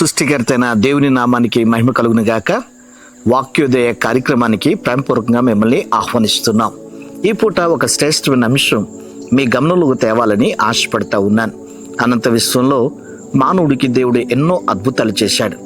సృష్టికర్తైన దేవుని నామానికి మహిమ కలుగును గాక. వాక్యోదయ కార్యక్రమానికి ప్రేమపూర్వకంగా మిమ్మల్ని ఆహ్వానిస్తున్నాం. ఈ పూట ఒక శ్రేష్టమైన అంశం మీ గమనంలోకి తేవాలని ఆశపడతా ఉన్నాను. అనంత విశ్వంలో మానవుడికి దేవుడు ఎన్నో అద్భుతాలు చేశాడు.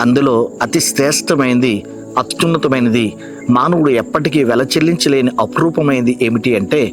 అందులో అతి శ్రేష్టమైనది అత్యున్నతమైనది మానవుడు ఎప్పటికీ వెల చెల్లించలేని అపురూపమైనది ఏమిటి అంటే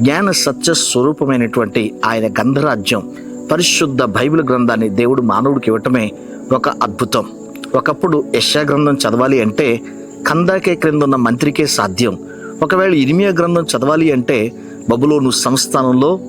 జ్ఞాన సత్య స్వరూపమైనటువంటి ఆయన గంధరాజ్యం. పరిశుద్ధ బైబిల్ గ్రంథాన్ని దేవుడు మానవుడికి ఇవ్వటమే ఒక అద్భుతం. ఒకప్పుడు యశా గ్రంథం చదవాలి అంటే కందాకే క్రింద ఉన్న మంత్రికే సాధ్యం. ఒకవేళ ఇరిమియా గ్రంథం చదవాలి అంటే బబులోను సంస్థానంలో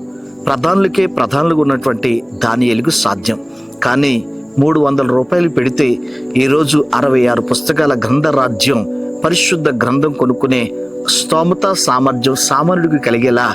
ప్రధానులకే ప్రధానులుగా ఉన్నటువంటి దానియేలుకు సాధ్యం. కానీ మూడు వందల రూపాయలు పెడితే ఈరోజు అరవై ఆరు పుస్తకాల గ్రంథ రాజ్యం పరిశుద్ధ గ్రంథం కొనుక్కునే స్తోమత సామర్థ్యం సామాన్యుడికి కలిగేలా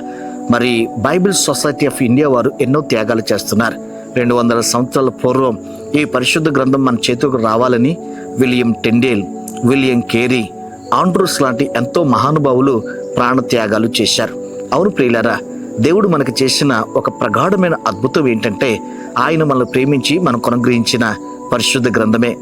మరి బైబిల్ సొసైటీ ఆఫ్ ఇండియా వారు ఎన్నో త్యాగాలు చేస్తున్నారు. రెండు వందల సంవత్సరాల పూర్వం ఈ పరిశుద్ధ గ్రంథం మన చేతికి రావాలని William Tyndale William Carey Andrews లాంటి ఎంతో మహానుభావులు ప్రాణత్యాగాలు చేశారు. అవును ప్రియులారా దేవుడు మనకు చేసిన ఒక ప్రగాఢమైన అద్భుతం ఏంటంటే ఆయన మనల్ని ప్రేమించి మనకు అనుగ్రహించిన పరిశుద్ధ గ్రంథమే.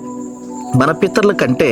మన పితరుల కంటే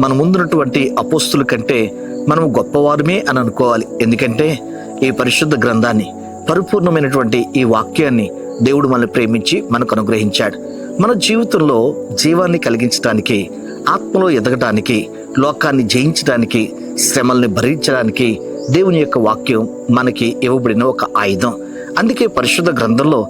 మన ముందున్నటువంటి అపోస్తుల కంటే మనం గొప్పవారమే అని అనుకోవాలి. ఎందుకంటే ఈ పరిశుద్ధ గ్రంథాన్ని పరిపూర్ణమైనటువంటి ఈ వాక్యాన్ని దేవుడు మనల్ని ప్రేమించి మనకు అనుగ్రహించాడు. మన జీవితంలో జీవాన్ని కలిగించడానికి ఆత్మలో ఎదగటానికి లోకాన్ని జయించడానికి శ్రమల్ని భరించడానికి దేవుని యొక్క వాక్యం మనకి ఇవ్వబడిన ఒక ఆయుధం. అందుకే పరిశుద్ధ గ్రంథంలో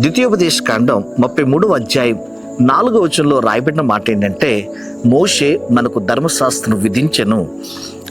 ద్వితీయోపదేశ కాండం ముప్పై మూడవ అధ్యాయం నాలుగో వచనంలో రాయబడిన మాట ఏంటంటే మోషే మనకు ధర్మశాస్త్రం విధించెను.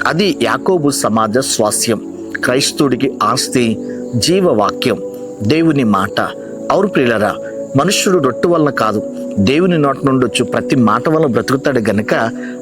అది యాకోబు సమాజ స్వాస్యం. క్రైస్తవుడికి ఆస్తి జీవవాక్యం దేవుని మాట. అవురు ప్రియులరా మనుష్యుడు రొట్టు వలన కాదు దేవుని నోటి నుండి వచ్చు ప్రతి మాట వలన బ్రతుకుతాడు గనుక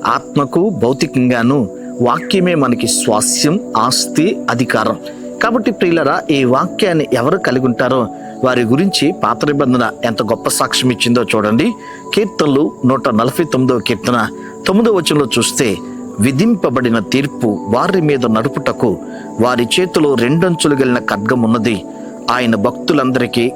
ఆత్మకు భౌతికంగాను వాక్యమే మనకి స్వాస్యం ఆస్తి అధికారం. కాబట్టి ప్రియులరా ఈ వాక్యాన్ని ఎవరు కలిగి ఉంటారో వారి గురించి పాత నిబంధన ఎంత గొప్ప సాక్ష్యం ఇచ్చిందో చూడండి. కీర్తనలు నూట నలభై తొమ్మిదవ కీర్తన తొమ్మిదవ వచనంలో చూస్తే విధింపబడిన తీర్పు వారి మీద నడుపుటకు వారి చేతిలో రెండంచులు గెలిన ఖడ్గం ఉన్నది ఆయన భక్తులందరికీ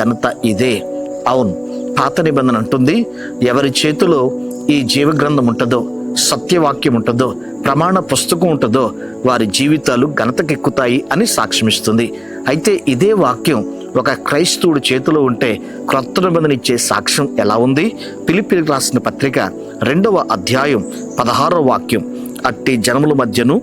ఘనత ఇదే. అవును పాత నిబంధన అంటుంది ఎవరి చేతిలో ఈ జీవగ్రంథం ఉంటుందో సత్యవాక్యం ఉంటుందో ప్రమాణ పుస్తకం ఉంటుందో వారి జీవితాలు ఘనతకెక్కుతాయి అని సాక్ష్యమిస్తుంది. అయితే ఇదే వాక్యం ఒక క్రైస్తవుడి చేతిలో ఉంటే క్రొత్త నిబంధనిచ్చే సాక్ష్యం ఎలా ఉంది? పిలిపిలి రాసిన పత్రిక రెండవ అధ్యాయం పదహారవ వాక్యం. అట్టి జనముల మధ్యను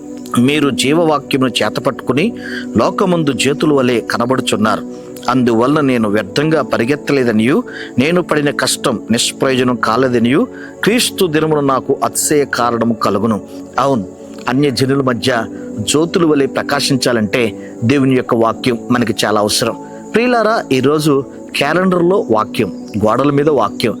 మీరు జీవవాక్యమును చేతపట్టుకుని లోకమందు చేతుల వలె కనబడుచున్నారు. అందువలన నేను వ్యర్థంగా పరిగెత్తలేదనియు నేను పడిన కష్టం నిష్ప్రయోజనం కాలేదనియు క్రీస్తు దినమున నాకు అతిశయ కారణము కలుగును. అవును అన్య జనుల మధ్య జ్యోతుల వలె ప్రకాశించాలంటే దేవుని యొక్క వాక్యం మనకి చాలా అవసరం. ప్రియులారా ఈరోజు క్యాలెండర్లో వాక్యం. గోడల మీద వాక్యం.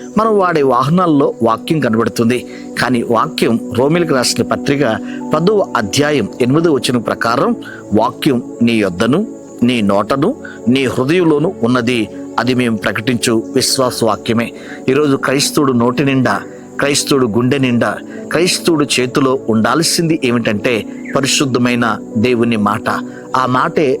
మనం వాడే వాహనాల్లో వాక్యం కనబడుతుంది. కానీ వాక్యం రోమిలకు రాసిన పత్రిక పదవ అధ్యాయం ఎనిమిదో వచ్చిన ప్రకారం వాక్యం నీ యొద్దను నీ నోటను నీ హృదయంలోను ఉన్నది. అది మేము ప్రకటించు విశ్వాస వాక్యమే ఈరోజు క్రైస్తవుడు నోటి నిండా క్రైస్తవుడు గుండె నిండా క్రైస్తవుడు చేతిలో ఉండాల్సింది ఏమిటంటే పరిశుద్ధమైన దేవుని మాట. ఆ మాటే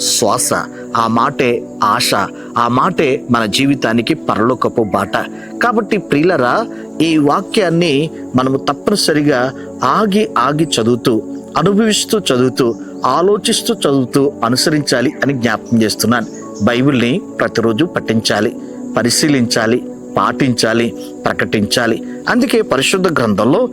శ్వాస ఆ మాటే ఆశ ఆ మాటే మన జీవితానికి పరలోకపు బాట. కాబట్టి ప్రియులరా ఈ వాక్యాన్ని మనము తప్పనిసరిగా ఆగి ఆగి చదువుతూ అనుభవిస్తూ చదువుతూ ఆలోచిస్తూ చదువుతూ అనుసరించాలి అని జ్ఞాపకం చేస్తున్నాను. బైబిల్ని ప్రతిరోజు పఠించాలి పరిశీలించాలి పాటించాలి ప్రకటించాలి. అందుకే పరిశుద్ధ గ్రంథంలో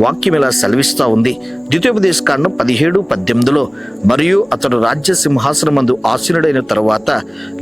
వాక్యం ఇలా సెలవిస్తూ ఉంది. ద్వితీయోపదేశ కాండం పదిహేడు పద్దెనిమిదిలో మరియు అతడు రాజ్య సింహాసనమందు ఆసీనుడైన తరువాత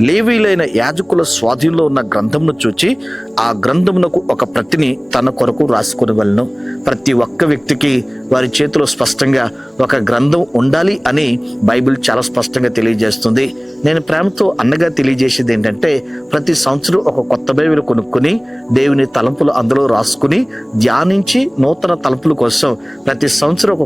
లేవీలైన యాజకుల స్వాధీనంలో ఉన్న గ్రంథమును చూచి ఆ గ్రంథమునకు ఒక ప్రతిని తన కొరకు రాసుకొనవలను ప్రతి ఒక్క వ్యక్తికి వారి చేతిలో స్పష్టంగా ఒక గ్రంథం ఉండాలి అని బైబిల్ చాలా స్పష్టంగా తెలియజేస్తుంది. నేను ప్రేమతో అన్నగా తెలియజేసేది ఏంటంటే ప్రతి సంవత్సరం ఒక కొత్త బైబిల్ కొనుక్కుని దేవుని తలంపులు అందులో రాసుకుని ధ్యానించి నూతన తలంపుల కోసం ప్రతి సంవత్సరం ఒక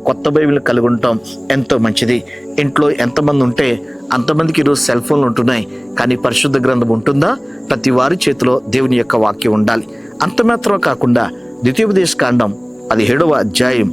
కొత్త బైబిల్ కలిగి ఉండటం ఎంతో మంచిది. ఇంట్లో ఎంతమంది ఉంటే అంతమందికి ఈరోజు సెల్ ఫోన్లు ఉంటున్నాయి. కానీ పరిశుద్ధ గ్రంథం ఉంటుందా? ప్రతి వారి చేతిలో దేవుని యొక్క వాక్యం ఉండాలి. అంత మాత్రం కాకుండా ద్వితీయోపదేశ కాండం పదిహేడవ అధ్యాయం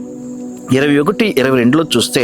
ఇరవై ఒకటి ఇరవై రెండులో చూస్తే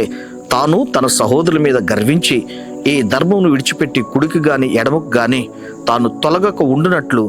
తాను తన సహోదరుల మీద గర్వించి ఈ ధర్మమును విడిచిపెట్టి కుడికి గాని ఎడమకు గాని తాను తొలగక ఉండునట్లు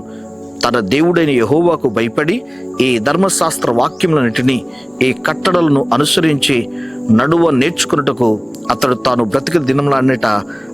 తన దేవుడైన యహోవాకు భయపడి ఈ ధర్మశాస్త్ర వాక్యములన్నిటినీ ఈ కట్టడలను అనుసరించి నడువ నేర్చుకున్నటకు అతడు తాను బ్రతికిన దినములన్నిట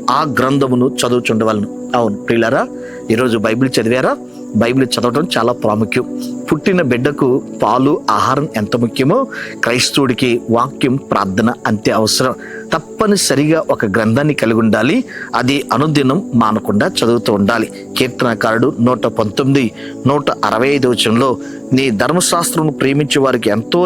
ఆ గ్రంథమును చదువుచుండవలను. అవును ప్రియులారా ఈరోజు బైబిల్ చదివారా? బైబిల్ చదవడం చాలా ప్రాముఖ్యం. పుట్టిన బిడ్డకు పాలు ఆహారం ఎంత ముఖ్యమో క్రైస్తవుడికి వాక్యం ప్రార్థన అంతే అవసరం. తప్పనిసరిగా ఒక గ్రంథాన్ని కలిగి ఉండాలి. అది అనుదినం మానకుండా చదువుతూ ఉండాలి. కీర్తనకారుడు నూట పంతొమ్మిది నూట అరవై ఐదు వచనంలో నీ ధర్మశాస్త్రమును ప్రేమించే వారికి ఎంతో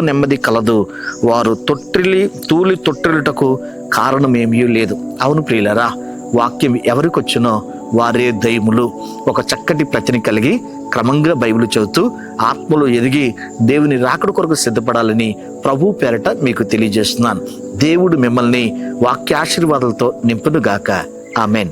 నెమ్మది కలదు. వారు తొట్టిలి తూలి తొట్టిలుటకు కారణమేమీ లేదు. అవును ప్రియులరా వాక్యం ఎవరికి వచ్చినో వారే దైములు ఒక చక్కటి ప్రతిని కలిగి క్రమంగా బైబిల్ చదువుతూ ఆత్మలో ఎదిగి దేవుని రాకడ కొరకు సిద్ధపడాలని ప్రభు పేరట మీకు తెలియజేస్తున్నాను. దేవుడు మిమ్మల్ని వాక్యాశీర్వాదాలతో నింపునుగాక. ఆమెన్.